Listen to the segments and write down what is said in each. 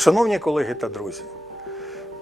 Шановні колеги та друзі,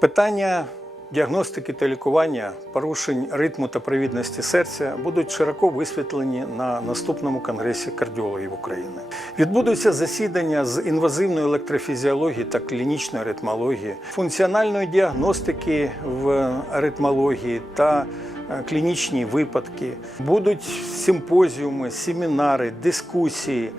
питання діагностики та лікування порушень ритму та провідності серця будуть широко висвітлені на наступному конгресі кардіологів України. Відбудуться засідання з інвазивної електрофізіології та клінічної аритмології, функціональної діагностики в аритмології та е, клінічні випадки. Будуть симпозіуми, семінари, дискусії.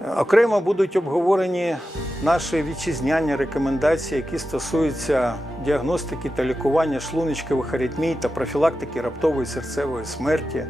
Окремо будуть обговорені наші вітчизняні рекомендації, які стосуються діагностики та лікування шлуночкових аритмій та профілактики раптової серцевої смерті,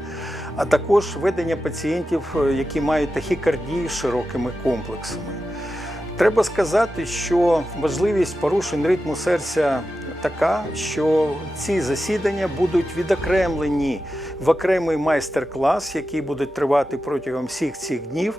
а також ведення пацієнтів, е, які мають тахікардію з широкими комплексами. Треба сказати, що важливість порушень ритму серця така, що ці засідання будуть відокремлені в окремий майстер-клас, який буде тривати протягом всіх цих днів.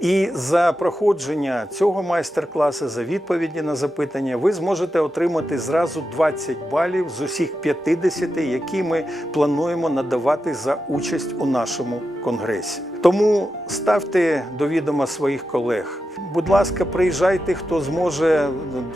І за проходження цього майстер-класу, за відповіді на запитання, ви зможете отримати зразу 20 балів з усіх 50, які ми плануємо надавати за участь у нашому конгресі. Тому ставте до відома своїх колег. Будь ласка, приїжджайте, хто зможе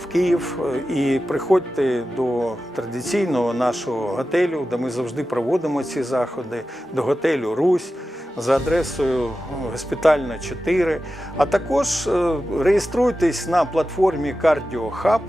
в Київ е, і приходьте до традиційного нашого готелю, де ми завжди проводимо ці заходи, до готелю Русь за адресою е, Госпітальна 4. А також е, реєструйтесь на платформі Cardio Hub е,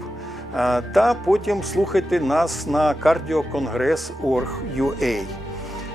та потім слухайте нас на cardiocongres.org.ua.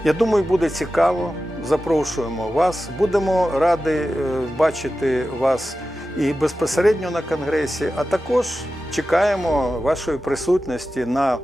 Я думаю, буде цікаво. Запрошуємо вас. Будемо раді е, бачити вас і безпосередньо на конгресі, а також чекаємо вашої присутності на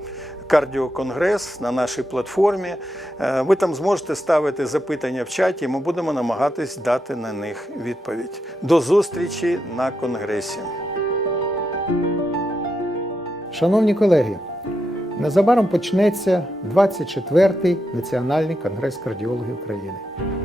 кардіоконгрес на нашій платформі. Е, Ви там зможете ставити запитання в чаті, ми будемо намагатись дати на них відповідь. До зустрічі на конгресі. Шановні колеги, незабаром почнеться 24-й Національний конгрес кардіологів України.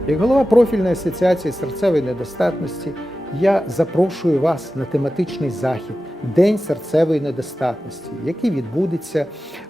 Як голова профільної асоціації серцевої недостатності, я запрошую вас на тематичний захід День серцевої недостатності, який відбудеться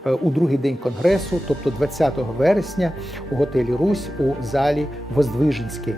е, у другий день конгресу, тобто 20 вересня у готелі Русь у залі Воздвиженський.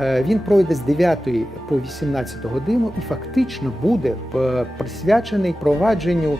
Е, Він пройде з 9 по 18 годину і фактично буде е, присвячений провадженню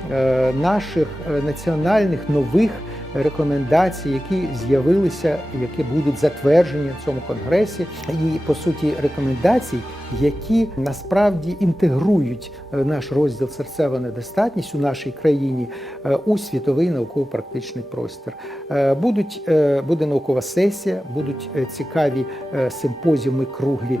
наших е, національних нових рекомендацій, які з'явилися, які будуть затверджені в цьому конгресі, і по суті рекомендацій, які насправді інтегрують е, наш розділ серцева недостатність у нашій країні е, у світовий науково-практичний простір. Е, Будуть буде наукова сесія, будуть цікаві симпозіуми, круглі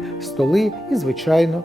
столи і, звичайно,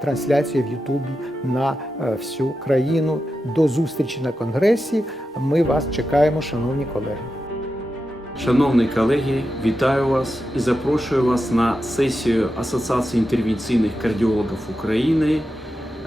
трансляція в Ютубі на всю країну. До зустрічі на конгресі. Ми вас чекаємо, шановні колеги. Шановні колеги, вітаю вас і запрошую вас на сесію Асоціації інтервенційних кардіологів України,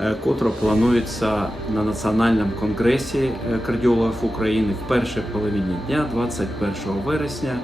е, котра планується на Національному конгресі е, кардіологів України в першій половині дня, 21 вересня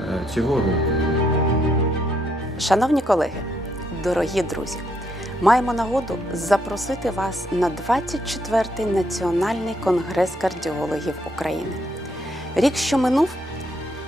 е, цього року. Шановні колеги, дорогі друзі, маємо нагоду запросити вас на 24-й національний конгрес кардіологів України. Рік, що минув,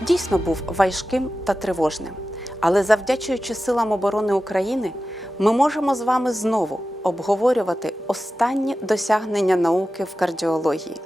дійсно був важким та тривожним. Але завдячуючи силам оборони України, ми можемо з вами знову обговорювати останні досягнення науки в кардіології,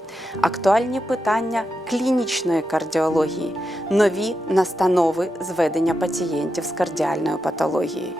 актуальні питання клінічної кардіології, нові настанови зведення пацієнтів з кардіальною патологією.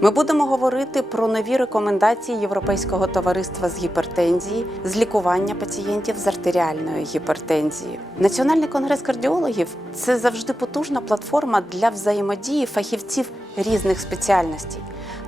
Ми будемо говорити про нові рекомендації Європейського товариства з гіпертензії з лікування пацієнтів з артеріальною гіпертензією. Національний конгрес кардіологів це завжди потужна платформа для взаємодії фахівців різних спеціальностей.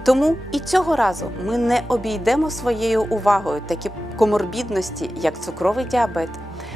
Тому і цього разу ми не обійдемо своєю увагою такі коморбідності, як цукровий діабет,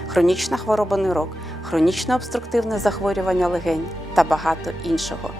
хронічна хвороба нирок, хронічне обструктивне захворювання легень та багато іншого.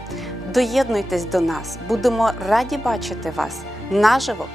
Доєднуйтесь до нас, будемо раді бачити вас наживо,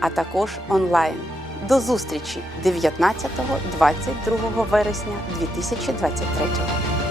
а також онлайн. До зустрічі 19-22 вересня 2023 року.